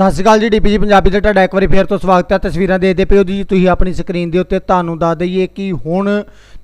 ਸਤਿ ਸ਼੍ਰੀ ਅਕਾਲ ਜੀ ਡੀਪੀਜੀ ਪੰਜਾਬੀ ਤੇ ਤੁਹਾਡਾ ਇੱਕ ਵਾਰੀ ਫੇਰ ਤੋਂ ਸਵਾਗਤ ਹੈ। ਤਸਵੀਰਾਂ ਦੇਖਦੇ ਪਿਓ ਜੀ, ਤੁਸੀਂ ਆਪਣੀ ਸਕਰੀਨ ਦੇ ਉੱਤੇ ਤੁਹਾਨੂੰ ਦੱਸ ਦਈਏ ਕਿ ਹੁਣ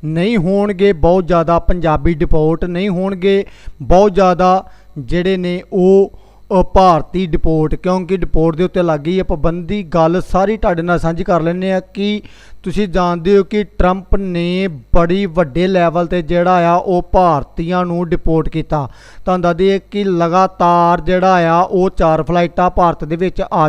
ਨਹੀਂ ਹੋਣਗੇ ਬਹੁਤ ਜ਼ਿਆਦਾ ਪੰਜਾਬੀ ਡਿਪੋਰਟ ਨਹੀਂ ਹੋਣਗੇ ਬਹੁਤ ਜ਼ਿਆਦਾ ਜਿਹੜੇ ਨੇ ਉਹ ਭਾਰਤੀ ਡਿਪੋਰਟ ਕਿਉਂਕਿ ਡਿਪੋਰਟ ਦੇ ਉੱਤੇ ਲੱਗ ਗਈ ਹੈ। ਪਾਬੰਦੀ ਗੱਲ ਸਾਰੀ ਤੁਹਾਡੇ ਨਾਲ ਸਾਂਝੀ ਕਰ ਲੈਂਦੇ ਆ ਕਿ ਤੁਸੀਂ ਜਾਣਦੇ ਹੋ ਕਿ ਟਰੰਪ ਨੇ ਬੜੀ ਵੱਡੇ ਲੈਵਲ ਤੇ ਜਿਹੜਾ ਆ, ਉਹ ਭਾਰਤੀਆਂ ਨੂੰ ਡਿਪੋਰਟ ਕੀਤਾ। ਤੁਹਾਨੂੰ ਦੱਸ ਦਈਏ ਕਿ ਲਗਾਤਾਰ ਜਿਹੜਾ ਆ, ਉਹ ਚਾਰ ਫਲਾਈਟਾਂ ਭਾਰਤ ਦੇ ਵਿੱਚ ਆ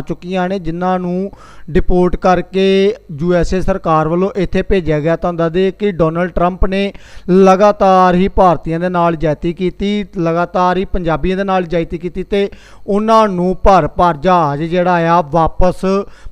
ਚੁੱਕੀਆਂ ਨੇ, ਜਿਨ੍ਹਾਂ ਨੂੰ ਡਿਪੋਰਟ ਕਰਕੇ ਯੂ ਐਸ ਏ ਸਰਕਾਰ ਵੱਲੋਂ ਇੱਥੇ ਭੇਜਿਆ ਗਿਆ। ਤੁਹਾਨੂੰ ਦੱਸ ਕਿ ਡੋਨਲਡ ਟਰੰਪ ਨੇ ਲਗਾਤਾਰ ਹੀ ਭਾਰਤੀਆਂ ਦੇ ਨਾਲ ਜਾਇਤੀ ਕੀਤੀ, ਲਗਾਤਾਰ ਹੀ ਪੰਜਾਬੀਆਂ ਦੇ ਨਾਲ ਜਾਇਤੀ ਕੀਤੀ ਤੇ ਉਹਨਾਂ ਨੂੰ ਭਰ ਭਰ ਜਹਾਜ਼ ਜਿਹੜਾ ਆ, ਵਾਪਸ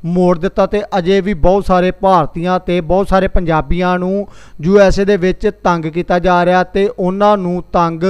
ਮੋੜ ਦਿੱਤਾ ਤੇ ਅਜੇ ਵੀ ਬਹੁਤ ਸਾਰੇ ਭਾਰਤੀਆਂ ਤੇ ਬਹੁਤ ਸਾਰੇ ਪੰਜਾਬੀਆਂ ਨੂੰ ਯੂ ਐਸ ਏ ਦੇ ਵਿੱਚ ਤੰਗ ਕੀਤਾ ਜਾ ਰਿਹਾ ਤੇ ਉਹਨਾਂ ਨੂੰ ਤੰਗ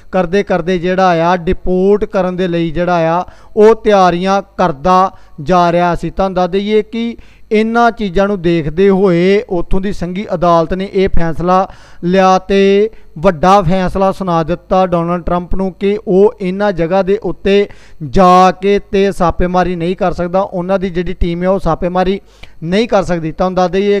ਕਰਦੇ ਕਰਦੇ ਜਿਹੜਾ ਆ ਡਿਪੋਰਟ ਕਰਨ ਦੇ ਲਈ ਜਿਹੜਾ ਆ, ਉਹ ਤਿਆਰੀਆਂ ਕਰਦਾ ਜਾ ਰਿਹਾ ਸੀ। ਤੁਹਾਨੂੰ ਦੱਸ ਦਈਏ ਕਿ ਇਹਨਾਂ ਚੀਜ਼ਾਂ ਨੂੰ ਦੇਖਦੇ ਹੋਏ ਉੱਥੋਂ ਦੀ ਸੰਘੀ ਅਦਾਲਤ ਨੇ ਇਹ ਫੈਸਲਾ ਲਿਆ ਤੇ ਵੱਡਾ ਫੈਸਲਾ ਸੁਣਾ ਦਿੱਤਾ ਡੋਨਲਡ ਟਰੰਪ ਨੂੰ ਕਿ ਉਹ ਇਹਨਾਂ ਜਗ੍ਹਾ ਦੇ ਉੱਤੇ ਜਾ ਕੇ ਤੇ ਛਾਪੇਮਾਰੀ ਨਹੀਂ ਕਰ ਸਕਦਾ। ਉਹਨਾਂ ਦੀ ਜਿਹੜੀ ਟੀਮ ਹੈ ਉਹ ਛਾਪੇਮਾਰੀ ਨਹੀਂ ਕਰ ਸਕਦੀ। ਤੁਹਾਨੂੰ ਦੱਸ ਦਈਏ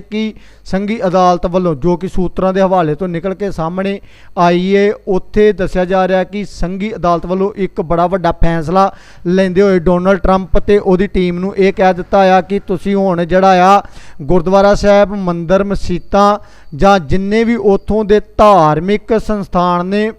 ਕਿ ਸੰਘੀ ਅਦਾਲਤ ਵੱਲੋਂ ਜੋ ਕਿ ਸੂਤਰਾਂ ਦੇ ਹਵਾਲੇ ਤੋਂ ਨਿਕਲ ਕੇ ਸਾਹਮਣੇ ਆਈ ਏ, ਉੱਥੇ ਦੱਸਿਆ ਜਾ ਰਿਹਾ ਕਿ ਸੰਘੀ ਅਦਾਲਤ ਵੱਲੋਂ ਇੱਕ ਬੜਾ ਵੱਡਾ ਫੈਸਲਾ ਲੈਂਦੇ ਹੋਏ ਡੋਨਲਡ ਟਰੰਪ ਤੇ ਉਹਦੀ ਟੀਮ ਨੂੰ ਇਹ ਕਹਿ ਦਿੱਤਾ ਆ ਕਿ ਤੁਸੀਂ ਹੁਣ ਜਿਹੜਾ ਆ ਗੁਰਦੁਆਰਾ ਸਾਹਿਬ, ਮੰਦਰ, ਮਸੀਤਾਂ ਜਾਂ ਜਿੰਨੇ ਵੀ ਉੱਥੋਂ ਦੇ ਧਾਰਮਿਕ ਸੰਸਥਾਨ ਨੇ,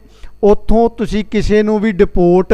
ਉੱਥੋਂ ਤੁਸੀਂ ਕਿਸੇ ਨੂੰ ਵੀ ਡਿਪੋਰਟ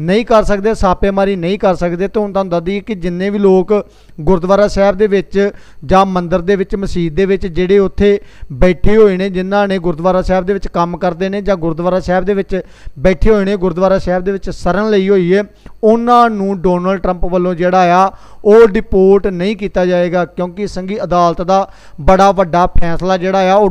ਨਹੀਂ ਕਰ ਸਕਦੇ, ਛਾਪੇਮਾਰੀ ਨਹੀਂ ਕਰ ਸਕਦੇ, ਤੇ ਹੁਣ ਤੁਹਾਨੂੰ ਦੱਸ ਦਈਏ ਕਿ ਜਿੰਨੇ ਵੀ ਲੋਕ ਗੁਰਦੁਆਰਾ ਸਾਹਿਬ ਦੇ ਵਿੱਚ ਜਾਂ ਮੰਦਿਰ ਦੇ ਵਿੱਚ, ਮਸਜਿਦ ਦੇ ਵਿੱਚ ਜਿਹੜੇ ਉੱਥੇ ਬੈਠੇ ਹੋਏ ਨੇ, ਜਿਨ੍ਹਾਂ ਨੇ ਗੁਰਦੁਆਰਾ ਸਾਹਿਬ ਦੇ ਵਿੱਚ ਕੰਮ ਕਰਦੇ ਨੇ ਜਾਂ ਗੁਰਦੁਆਰਾ ਸਾਹਿਬ ਦੇ ਵਿੱਚ ਬੈਠੇ ਹੋਏ ਨੇ, ਗੁਰਦੁਆਰਾ ਸਾਹਿਬ ਦੇ ਵਿੱਚ ਸ਼ਰਨ ਲਈ ਹੋਈ ਹੈ, ਉਹਨਾਂ ਨੂੰ ਡੋਨਲਡ ਟਰੰਪ ਵੱਲੋਂ ਜਿਹੜਾ ਆ ਉਹ ਡਿਪੋਰਟ ਨਹੀਂ ਕੀਤਾ ਜਾਏਗਾ ਕਿਉਂਕਿ ਸੰਘੀ ਅਦਾਲਤ ਦਾ ਬੜਾ ਵੱਡਾ ਫੈਸਲਾ ਜਿਹੜਾ ਆ, ਉਹ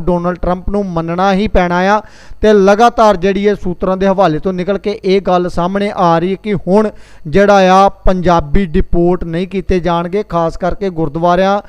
ਡੋਨਲਡ ਟਰੰਪ ਨੂੰ ਮੰਨਣਾ ਹੀ ਪੈਣਾ ਆ। ਤੇ ਲਗਾਤਾਰ ਜਿਹੜੀ ਇਹ ਸੂਤਰਾਂ ਦੇ ਹਵਾਲੇ ਤੋਂ ਨਿਕਲ ਕੇ ਇਹ ਗੱਲ ਸਾਹਮਣੇ ਆ ਰਹੀ ਹੈ ਕਿ ਹੁਣ ਜਿਹੜਾ ਆ, ਪੰਜਾਬੀ ਡਿਪੋਰਟ ਨਹੀਂ ਕੀਤੇ ਜਾਣਗੇ, ਖਾਸ ਕਰਕੇ ਗੁਰਦੁਆਰਿਆਂ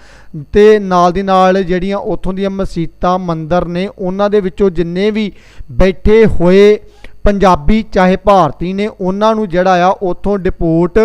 ਤੇ ਨਾਲ ਦੀ ਨਾਲ ਜਿਹੜੀਆਂ ਉੱਥੋਂ ਦੀਆਂ ਮਸੀਤਾਂ ਮੰਦਰ ਨੇ ਉਹਨਾਂ ਦੇ ਵਿੱਚੋਂ ਜਿੰਨੇ ਵੀ ਬੈਠੇ ਹੋਏ ਪੰਜਾਬੀ ਚਾਹੇ ਭਾਰਤੀ ਨੇ, ਉਹਨਾਂ ਨੂੰ ਜਿਹੜਾ ਆ ਉੱਥੋਂ ਡਿਪੋਰਟ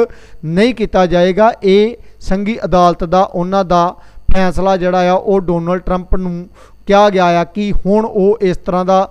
ਨਹੀਂ ਕੀਤਾ ਜਾਏਗਾ। ਇਹ ਸੰਘੀ ਅਦਾਲਤ ਦਾ, ਉਹਨਾਂ ਦਾ ਫੈਸਲਾ ਜਿਹੜਾ ਆ, ਉਹ ਡੋਨਲਡ ਟਰੰਪ ਨੂੰ ਕਿਹਾ ਗਿਆ ਆ ਕਿ ਹੁਣ ਉਹ ਇਸ ਤਰ੍ਹਾਂ ਦਾ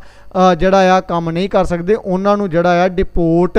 ਜਿਹੜਾ ਆ ਕੰਮ ਨਹੀਂ ਕਰ ਸਕਦੇ। ਉਹਨਾਂ ਨੂੰ ਜਿਹੜਾ ਆ ਡਿਪੋਰਟ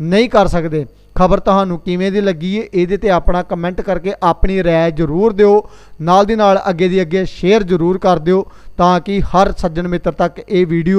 ਨਹੀਂ ਕਰ ਸਕਦੇ। ਖਬਰ ਤੁਹਾਨੂੰ ਕਿਵੇਂ ਦੀ ਲੱਗੀ ਹੈ ਇਹਦੇ ਤੇ ਆਪਣਾ ਕਮੈਂਟ ਕਰਕੇ ਆਪਣੀ ਰਾਏ ਜ਼ਰੂਰ ਦਿਓ। ਨਾਲ ਦੀ ਨਾਲ ਅੱਗੇ ਦੀ ਅੱਗੇ ਸ਼ੇਅਰ ਜ਼ਰੂਰ ਕਰ ਦਿਓ, ਤਾਂ ਕਿ ਹਰ ਸੱਜਣ ਮਿੱਤਰ ਤੱਕ ਇਹ ਵੀਡੀਓ